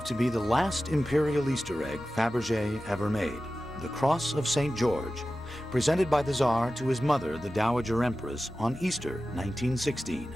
believed to be the last imperial Easter egg Fabergé ever made, the Cross of St. George, presented by the Tsar to his mother, the Dowager Empress, on Easter 1916.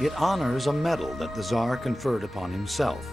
It honors a medal that the Tsar conferred upon himself.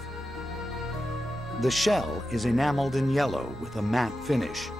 The shell is enameled in yellow with a matte finish.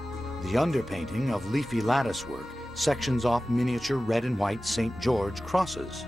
The underpainting of leafy latticework sections off miniature red and white St. George crosses.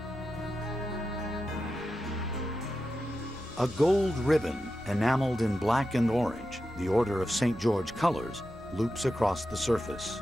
A gold ribbon enameled in black and orange, the Order of St. George colors, loops across the surface.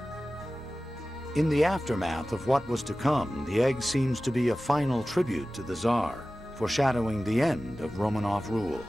In the aftermath of what was to come, the egg seems to be a final tribute to the Tsar, foreshadowing the end of Romanov rule.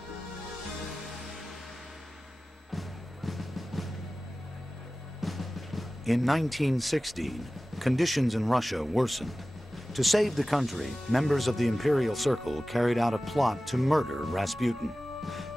In 1916, conditions in Russia worsened. To save the country, members of the Imperial Circle carried out a plot to murder Rasputin.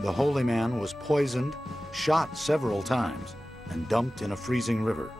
The holy man was poisoned, shot several times, and dumped in a freezing river.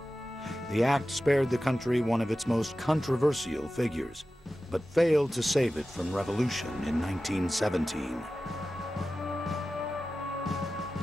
The act spared the country one of its most controversial figures, but failed to save it from revolution in 1917.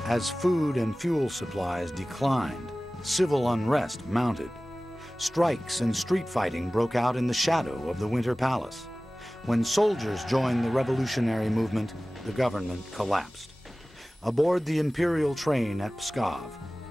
As food and fuel supplies declined, civil unrest mounted. Strikes and street fighting broke out in the shadow of the Winter Palace. When soldiers joined the revolutionary movement, the government collapsed. Aboard the imperial train at Pskov,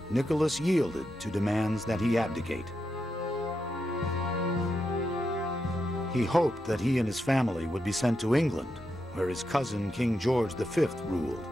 Nicholas yielded to demands that he abdicate. He hoped that he and his family would be sent to England, where his cousin King George V ruled.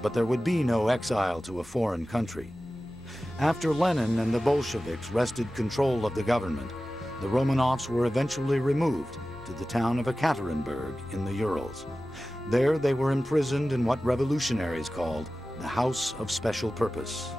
But there would be no exile to a foreign country. After Lenin and the Bolsheviks wrested control of the government, the Romanovs were eventually removed to the town of Ekaterinburg in the Urals. There they were imprisoned in what revolutionaries called the House of Special Purpose.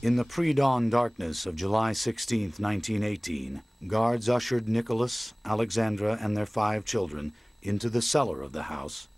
In the pre-dawn darkness of July 16, 1918, guards ushered Nicholas, Alexandra, and their five children into the cellar of the house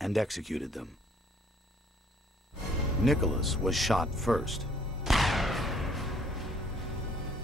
and executed them. Nicholas was shot first.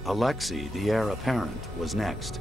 Alexei, the heir apparent, was next.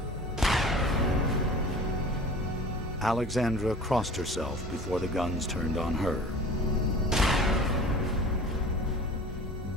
Alexandra crossed herself before the guns turned on her.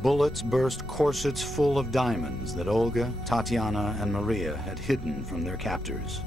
Bullets burst corsets full of diamonds that Olga, Tatiana, and Maria had hidden from their captors.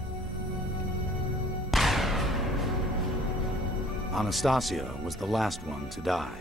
Anastasia was the last one to die.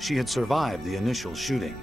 She had survived the initial shooting,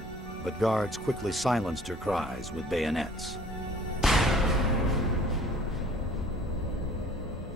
but guards quickly silenced her cries with bayonets.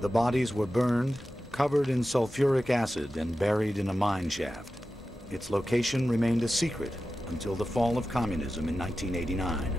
The bodies were burned, covered in sulfuric acid, and buried in a mine shaft. Its location remained a secret until the fall of communism in 1989.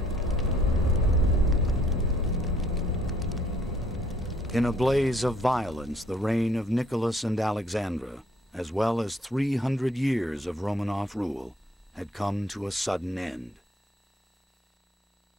In a blaze of violence, the reign of Nicholas and Alexandra as well as 300 years of Romanov rule, had come to a sudden end.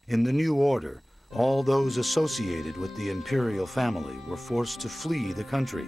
In the new order, all those associated with the imperial family were forced to flee the country,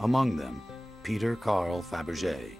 among them Peter Carl Fabergé.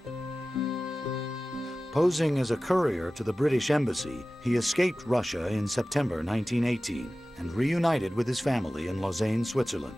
Posing as a courier to the British embassy, he escaped Russia in September 1918 and reunited with his family in Lausanne, Switzerland.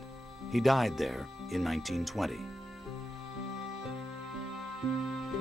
He died there in 1920.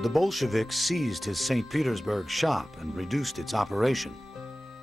The Bolsheviks seized his St. Petersburg shop and reduced its operation.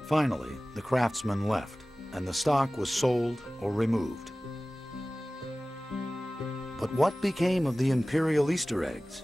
Finally, the craftsman left, and the stock was sold or removed. But what became of the imperial Easter eggs?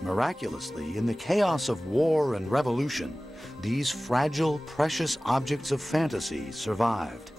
Miraculously, in the chaos of war and revolution, these fragile, precious objects of fantasy survived.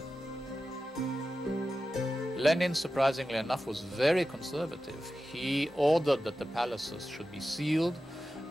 Lenin, surprisingly enough, was very conservative. He ordered that the palaces should be sealed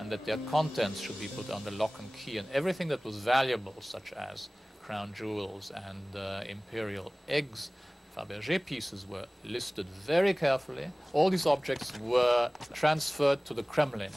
and that their contents should be put under lock and key, and everything that was valuable, such as crown jewels and uh, imperial eggs, Fabergé pieces were listed very carefully. All these objects were transferred to the Kremlin,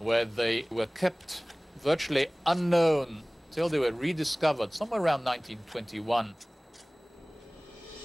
where they were kept virtually unknown till they were rediscovered somewhere around 1921.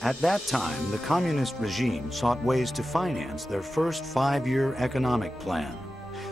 At that time, the communist regime sought ways to finance their first five-year economic plan.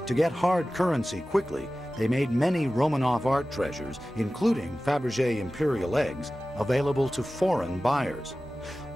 To get hard currency quickly, they made many Romanov art treasures, including Fabergé imperial eggs, available to foreign buyers.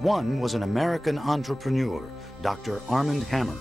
One was an American entrepreneur, Dr. Armand Hammer.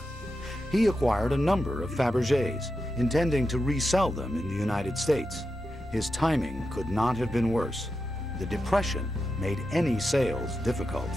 He acquired a number of Fabergés, intending to resell them in the United States. His timing could not have been worse. The Depression made any sales difficult.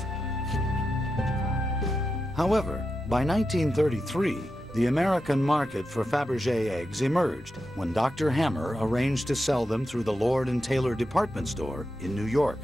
However, by 1933, the American market for Fabergé eggs emerged when Dr. Hammer arranged to sell them through the Lord & Taylor department store in New York.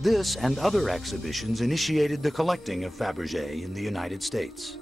This and other exhibitions initiated the collecting of Fabergé in the United States.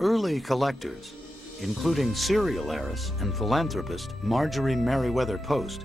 Early collectors, including cereal heiress and philanthropist Marjorie Merriweather Post,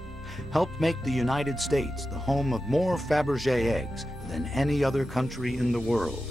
helped make the United States the home of more Fabergé eggs than any other country in the world.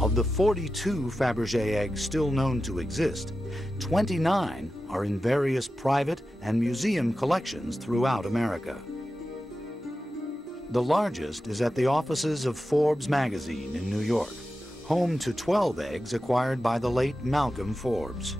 Of the 42 Fabergé eggs still known to exist, 29 are in various private and museum collections throughout America. The largest is at the offices of Forbes magazine in New York, home to 12 eggs acquired by the late Malcolm Forbes.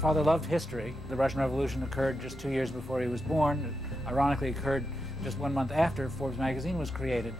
Father loved history. The Russian Revolution occurred just two years before he was born. It ironically occurred just one month after Forbes magazine was created.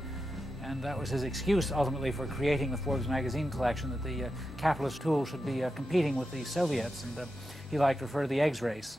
And that was his excuse ultimately for creating the Forbes magazine collection, that the uh, capitalist tool should be uh, competing with the Soviets. And uh, he liked to refer to the eggs race.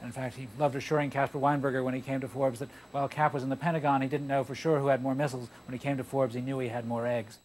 And in fact, he loved assuring Caspar Weinberger when he came to Forbes that while Cap was in the Pentagon, he didn't know for sure who had more missiles. When he came to Forbes, he knew he had more eggs.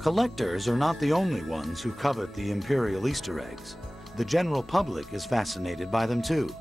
Collectors are not the only ones who covet the imperial Easter eggs. The general public is fascinated by them too.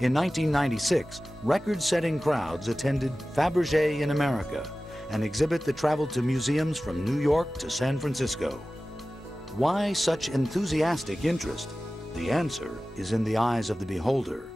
In 1996, record-setting crowds attended Fabergé in America, an exhibit that traveled to museums from New York to San Francisco. Why such enthusiastic interest? The answer is in the eyes of the beholder.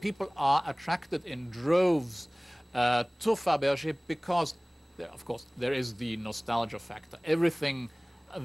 People are attracted in droves uh, to Fabergé because, there, of course, there is the nostalgia factor. Everything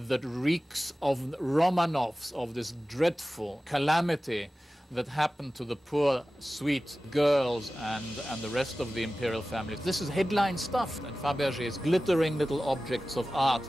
that reeks of Romanovs, of this dreadful calamity that happened to the poor, sweet girls and, and the rest of the imperial family. This is headline stuff, and Fabergé's glittering little objects of art,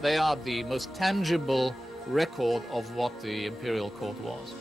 they are the most tangible record of what the imperial court was.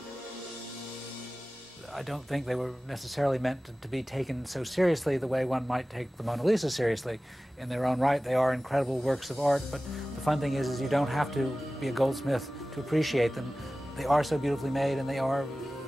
I don't think they were necessarily meant to, to, be taken so seriously the way one might take the Mona Lisa seriously. In their own right, they are incredible works of art, but the fun thing is, is you don't have to be a goldsmith to appreciate them. They are so beautifully made and they are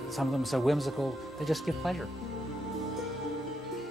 some of them so whimsical, they just give pleasure.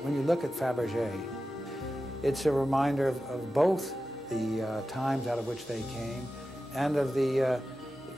When you look at Fabergé, it's a reminder of, of both the uh, times out of which they came and of the uh,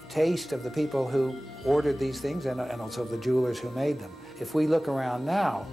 taste of the people who ordered these things and, and also the jewelers who made them. If we look around now,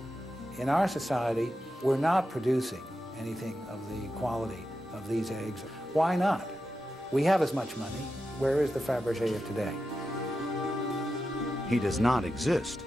in our society, we're not producing anything of the quality of these eggs. Why not? We have as much money. Where is the Fabergé of today? He does not exist.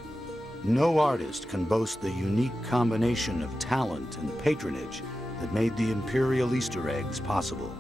No artist can boast the unique combination of talent and patronage that made the imperial Easter eggs possible.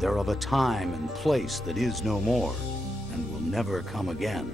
They're of a time and place that is no more and will never come again.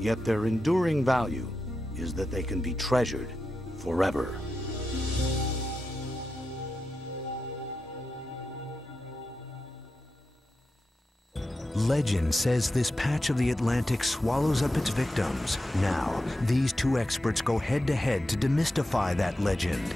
Yet their enduring value is that they can be treasured forever. Legend says this patch of the Atlantic swallows up its victims. Now, these two experts go head to head to demystify that legend.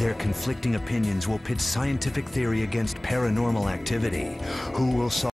Their conflicting opinions will pit scientific theory against paranormal activity. Who will solve